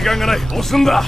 時間がない。押すんだ？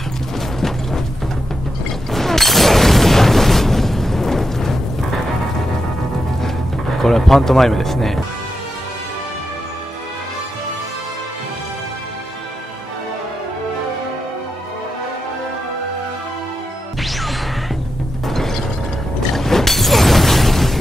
これはパントマイムですね。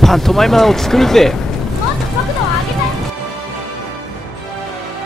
パントマイマーを作るぜ。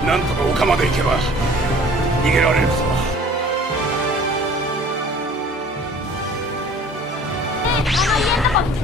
なんとか丘まで行けば逃げられるぞ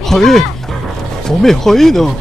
早えおめえ早えな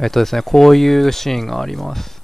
えっとですね、こういうシーンがあります。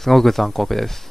すごく残酷です。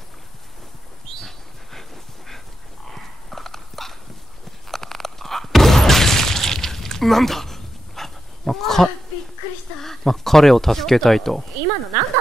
なんだまあ、か、まあ、彼を助けたいと。今のなんだ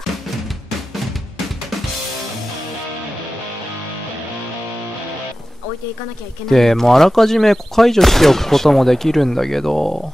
で、もうあらかじめ解除しておくこともできるんだけど、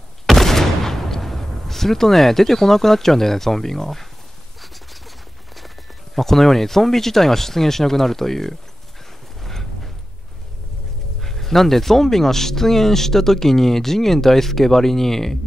するとね、出てこなくなっちゃうんだよね、ゾンビが。まあ、このように、ゾンビ自体が出現しなくなるという。なんで、ゾンビが出現した時に、次元大介ばりに、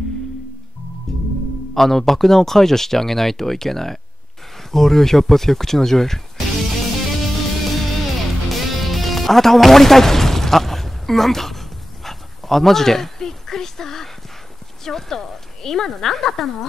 あの、爆弾を解除してあげないといけない。俺は百発百中のジョエル。あなたを守りたいあ、なんだ？あ、マジで？びっくりしたちょっと今の何だったの？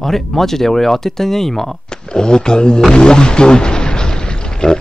あれ？マジで？俺当ててね、今。あなたを守りたい。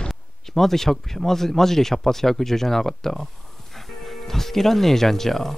まず100、まず、マジで100発100中じゃなかったわ。助けらんねえじゃん、じゃあ。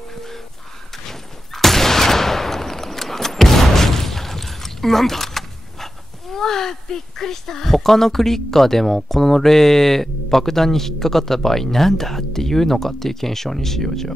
なんだ？びっくりした。他のクリッカーでも、この例、爆弾に引っかかった場合、なんだって言うのかっていう検証にしよう、じゃあ。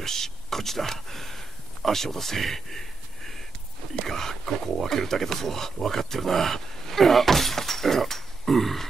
よしこっちだ。足を出せ。いいかここを開けるだけだぞ分かってるな。あ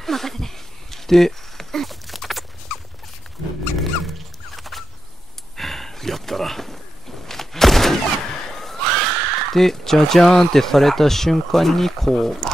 任せて。で、やったなで、じゃじゃーんってされた瞬間に、こう。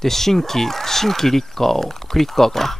で、新規、新規リッカーを、クリッカーか。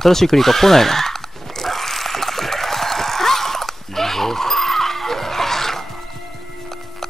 新しいクリッカー来ないな。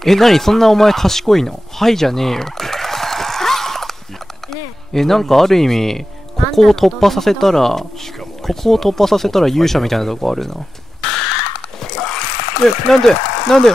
え、なにそんなお前賢いの？はいじゃねえよ。ねえ、なんかある意味、ここを突破させたら、ここを突破させたら勇者みたいなとこあるな。え、なんでなんで？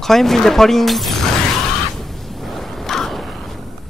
火炎瓶でパリン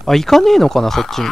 あ、行かねえのかな、そっちに。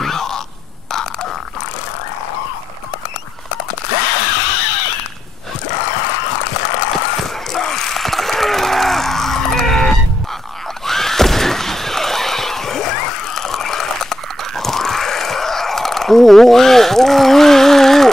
おおおおおお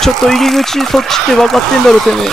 ちょっと入り口そっちって分かってんだろてめえ。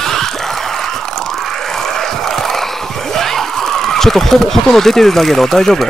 ちょっとほほとんど出てるんだけど大丈夫？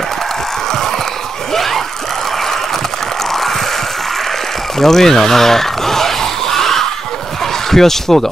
やべえななんか。悔しそうだ。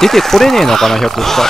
出てこれねえのかなひょっとしたら。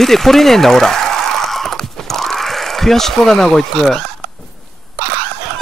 出てこれねえんだ、ほら。悔しそうだな、こいつ。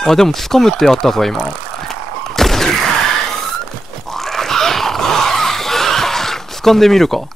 あ、でも掴むってあったぞ、今。掴んでみるか。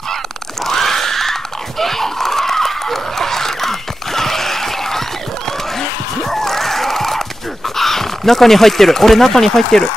中に入ってる。俺中に入ってる。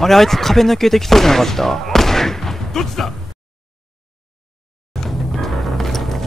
あれあいつ壁抜けてきそうじゃなかった？どっちだ？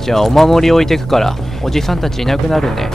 じゃあお守り置いてくからおじさんたちいなくなるね。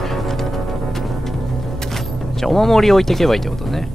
じゃあお守り置いてけばいいってことね。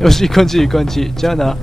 よしいい感じいい感じ。じゃあな。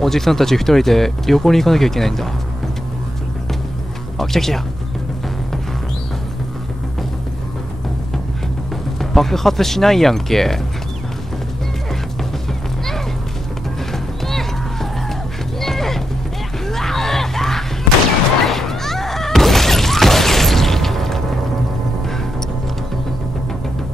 おじさんたち二人で旅行に行かなきゃいけないんだ。あ来た来た。爆発しないやんけ。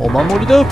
お守りだ。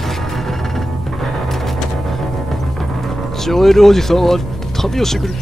ジョエルおじさんは旅をしてくる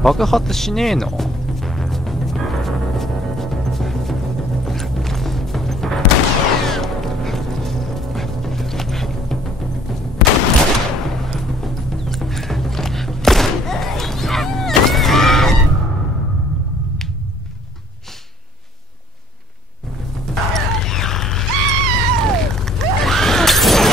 爆発しねえの？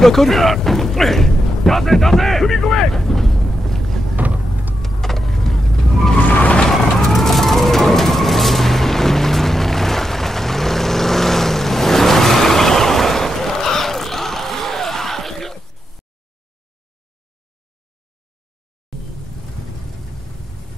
つらかる。出せ出せ踏み込め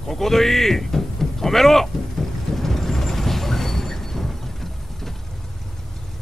ここでいい。止めろ。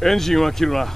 エンジンは切るな。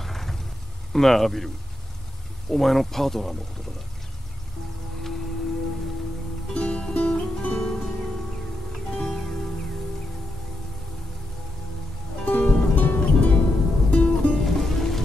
なあビル。お前のパートナーのことだ。